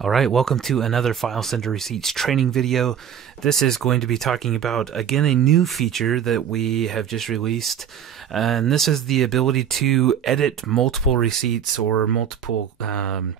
All right, welcome to another FileCenter Receipts training video. This is going to be talking about, again, a new feature that we have just released. And this is the ability to edit multiple receipts or multiple um,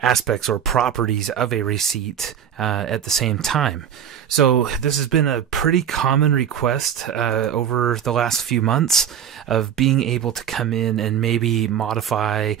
aspects or properties of a receipt uh, at the same time. So, this has been a pretty common request uh, over the last few months of being able to come in and maybe modify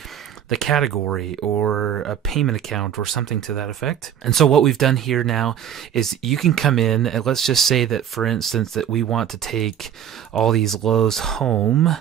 the category or a payment account or something to that effect. And so what we've done here now is you can come in and let's just say that for instance that we want to take all these Lowe's home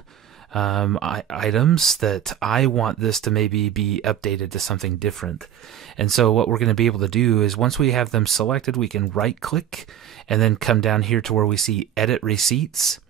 um, items that I want this to maybe be updated to something different. And so what we're going to be able to do is once we have them selected, we can right click and then come down here to where we see edit receipts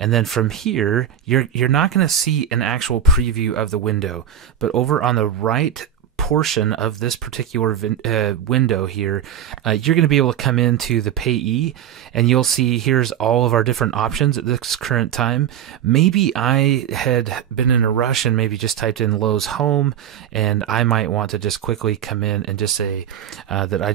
and then from here, you're you're not going to see an actual preview of the window, but over on the right portion of this particular uh, window here, uh, you're going to be able to come into the payee and you'll see here's all of our different options at this current time. Maybe I had been in a rush and maybe just typed in Lowe's home and I might want to just quickly come in and just say uh, that I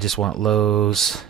just want Lowe's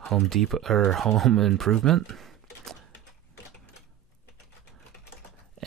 Home Depot or Home Improvement.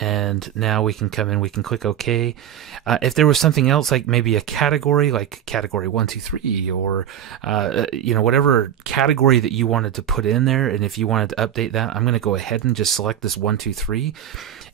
And now we can come in we can click ok uh, if there was something else like maybe a category like category 123 or uh, you know whatever category that you wanted to put in there and if you wanted to update that i'm going to go ahead and just select this 123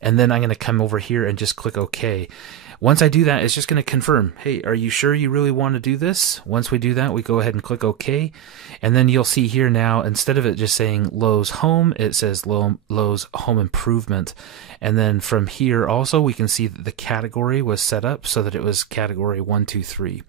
and then i'm going to come over here and just click ok once I do that, it's just going to confirm, hey, are you sure you really want to do this? Once we do that, we go ahead and click OK. And then you'll see here now, instead of it just saying Lowe's Home, it says Lowe's Home Improvement. And then from here also, we can see that the category was set up so that it was category 123.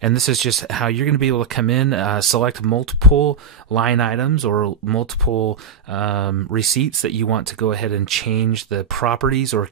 And this is just how you're going to be able to come in, uh, select multiple line items or multiple um, receipts that you want to go ahead and change the properties or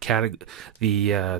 the uh,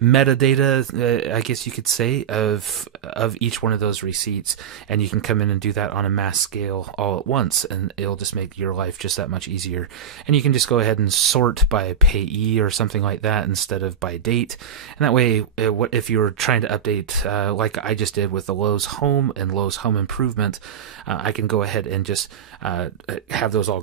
metadata, uh, I guess you could say, of of each one of those receipts, and you can come in and do that on a mass scale all at once, and it'll just make your life just that much easier. And you can just go ahead and sort by payee or something like that instead of by date, and that way, uh, what if you're trying to update, uh, like I just did with the Lowe's Home and Lowe's Home Improvement, uh, I can go ahead and just uh, have those all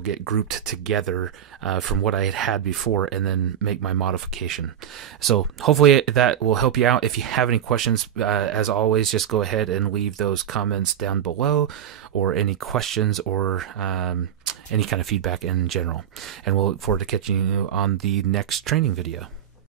get grouped together uh, from what I had had before, and then make my modification. So hopefully that will help you out. If you have any questions, uh, as always, just go ahead and leave those comments down below or any questions or um, any kind of feedback in general. And we'll look forward to catching you on the next training video.